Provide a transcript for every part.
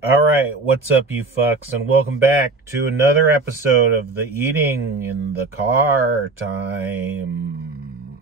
All right, what's up, you fucks, and welcome back to another episode of the Eating in the Car time.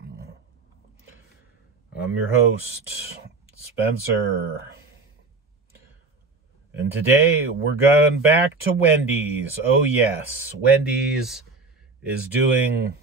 I'm your host, Spencer. And today we're going back to Wendy's. Oh, yes, Wendy's is doing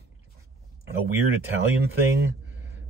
a weird Italian thing.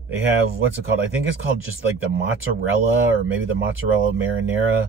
They have, what's it called? I think it's called just like the mozzarella or maybe the mozzarella marinara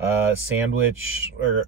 uh, sandwich. Or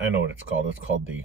I know what it's called. It's called the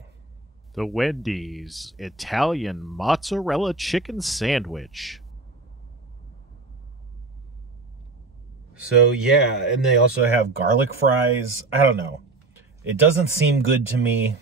The Wendy's Italian mozzarella chicken sandwich. So yeah, and they also have garlic fries. I don't know. It doesn't seem good to me,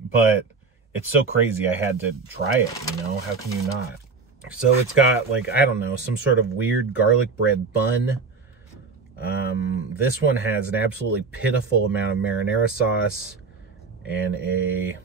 but it's so crazy I had to try it, you know? How can you not? So it's got like, I don't know, some sort of weird garlic bread bun. Um, this one has an absolutely pitiful amount of marinara sauce and a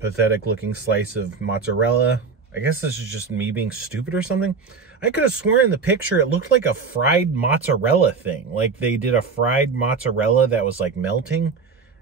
pathetic looking slice of mozzarella. I guess this is just me being stupid or something. I could have sworn in the picture it looked like a fried mozzarella thing. Like they did a fried mozzarella that was like melting.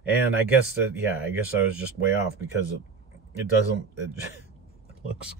And I guess that, yeah, I guess I was just way off because it, it doesn't, it looks,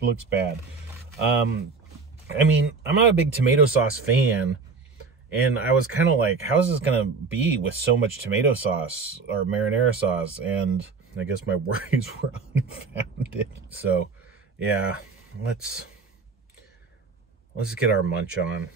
looks bad. Um, I mean, I'm not a big tomato sauce fan. And I was kind of like, how's this going to be with so much tomato sauce or marinara sauce? And I guess my worries were unfounded. So, yeah, let's let's get our munch on.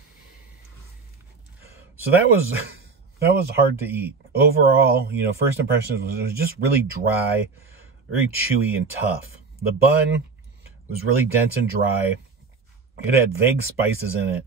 So that was that was hard to eat. Overall, you know, first impressions was it was just really dry, very chewy and tough. The bun was really dense and dry. It had vague spices in it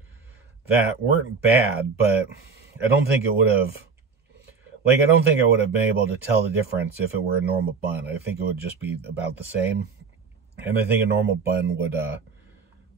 that weren't bad, but I don't think it would have like I don't think I would have been able to tell the difference if it were a normal bun. I think it would just be about the same. And I think a normal bun would uh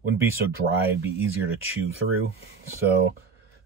wouldn't be so dry, it'd be easier to chew through. So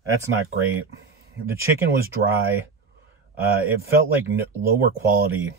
that's not great. The chicken was dry. Uh it felt like lower quality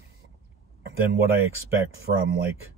than what I expect from like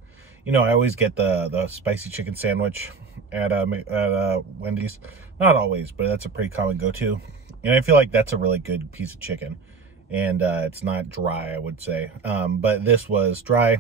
you know, I always get the the spicy chicken sandwich at uh, at uh, Wendy's. Not always, but that's a pretty common go-to. And I feel like that's a really good piece of chicken. And uh, it's not dry, I would say. Um, but this was dry.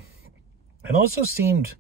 and also seemed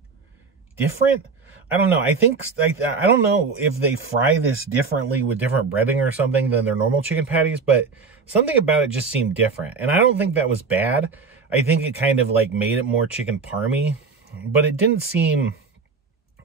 different. I don't know. I think, I, I don't know if they fry this differently with different breading or something than their normal chicken patties, but something about it just seemed different. And I don't think that was bad. I think it kind of like made it more chicken parmy, but it didn't seem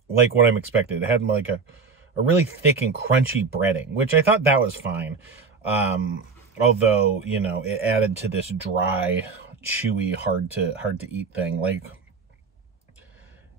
like what I'm expected. It had like a, a really thick and crunchy breading, which I thought that was fine. Um, although, you know, it added to this dry, chewy, hard to hard to eat thing. Like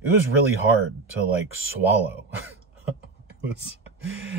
it was really hard to like swallow. it was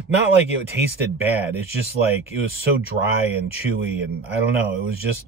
not like it tasted bad. It's just like it was so dry and chewy and I don't know. It was just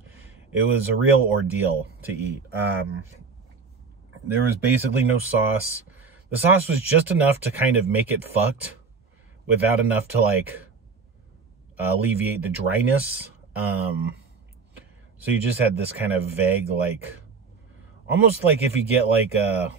it was a real ordeal to eat. Um there was basically no sauce. The sauce was just enough to kind of make it fucked without enough to like alleviate the dryness. Um, so you just had this kind of vague, like, almost like if you get like a,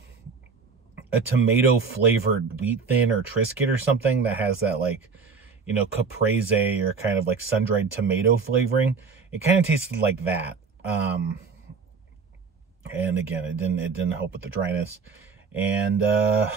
a tomato flavored wheat thin or Triscuit or something that has that like, you know, caprese or kind of like sun-dried tomato flavoring. It kind of tasted like that. Um, and again, it didn't, it didn't help with the dryness. And, uh,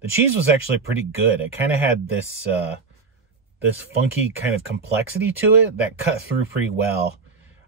the cheese was actually pretty good. It kind of had this, uh, this funky kind of complexity to it that cut through pretty well.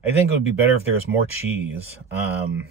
I think it would be better if there was more cheese, um,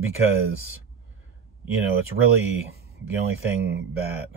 because, you know, it's really the only thing that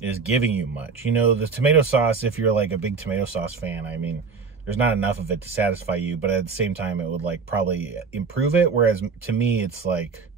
is giving you much. You know, the tomato sauce, if you're like a big tomato sauce fan, I mean, there's not enough of it to satisfy you, but at the same time, it would like probably improve it. Whereas to me, it's like,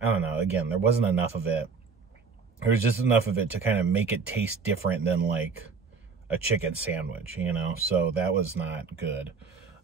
I don't know, again, there wasn't enough of it. There was just enough of it to kind of make it taste different than like a chicken sandwich, you know? So that was not good.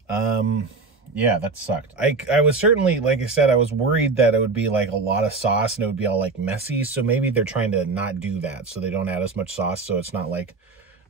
Um, yeah, that sucked. I, I was certainly, like I said, I was worried that it would be like a lot of sauce and it would be all like messy. So maybe they're trying to not do that. So they don't add as much sauce. So it's not like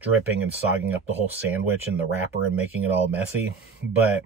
dripping and sogging up the whole sandwich and the wrapper and making it all messy. But,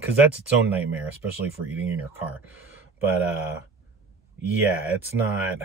cause that's its own nightmare, especially for eating in your car. But, uh, yeah, it's not,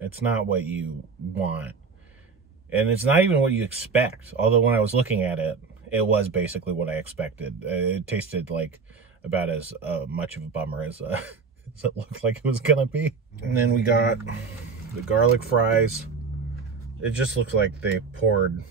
it's not what you want. And it's not even what you expect. Although when I was looking at it, it was basically what I expected. It tasted like about as uh, much of a bummer as, uh, as it looked like it was gonna be. And then we got the garlic fries. It just looks like they poured.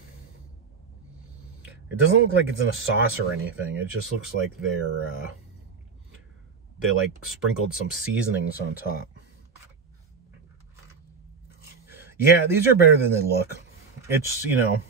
It doesn't look like it's in a sauce or anything. It just looks like they're uh, they like sprinkled some seasonings on top. Yeah, these are better than they look. It's you know,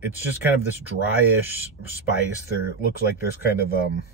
it's just kind of this dryish spice. There looks like there's kind of um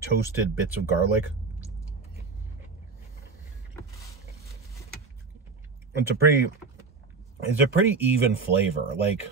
toasted bits of garlic. It's a pretty it's a pretty even flavor. Like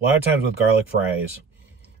a lot of times with garlic fries,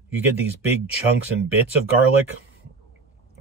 you get these big chunks and bits of garlic.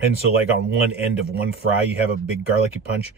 And so like on one end of one fry, you have a big garlicky punch.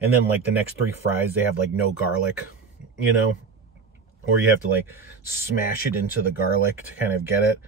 And then like the next three fries, they have like no garlic, you know? Or you have to like smash it into the garlic to kind of get it.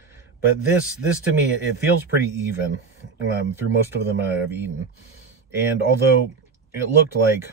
But this, this to me, it feels pretty even um, through most of them I've eaten. And although it looked like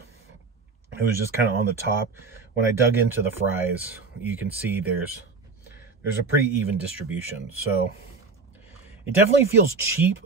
it was just kind of on the top, when I dug into the fries, you can see there's there's a pretty even distribution. So it definitely feels cheap,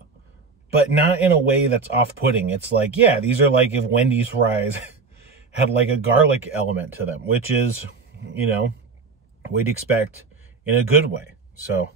but not in a way that's off-putting. It's like, yeah, these are like if Wendy's fries had like a garlic element to them, which is, you know, we'd expect in a good way. So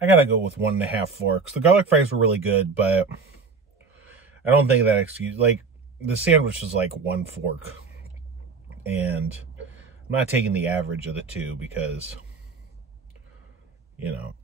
I gotta go with one and a half forks. The garlic fries were really good, but I don't think that excuse like the sandwich was like one fork. And I'm not taking the average of the two because you know,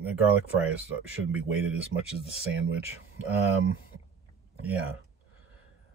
the garlic fries shouldn't be weighted as much as the sandwich. Um, yeah.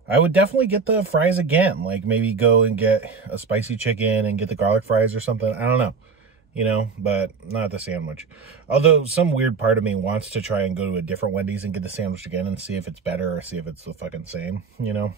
I would definitely get the fries again. Like maybe go and get a spicy chicken and get the garlic fries or something. I don't know. You know, but not the sandwich. Although some weird part of me wants to try and go to a different Wendy's and get the sandwich again and see if it's better or see if it's the fucking same, you know?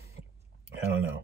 I don't know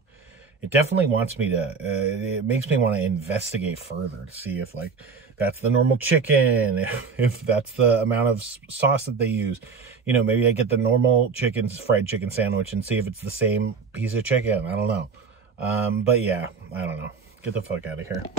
it definitely wants me to uh, it makes me want to investigate further to see if like that's the normal chicken if, that's the amount of sauce that they use. You know maybe i get the normal chicken fried chicken sandwich and see if it's the same piece of chicken. I don't know. Um but yeah i don't know. Get the fuck out of here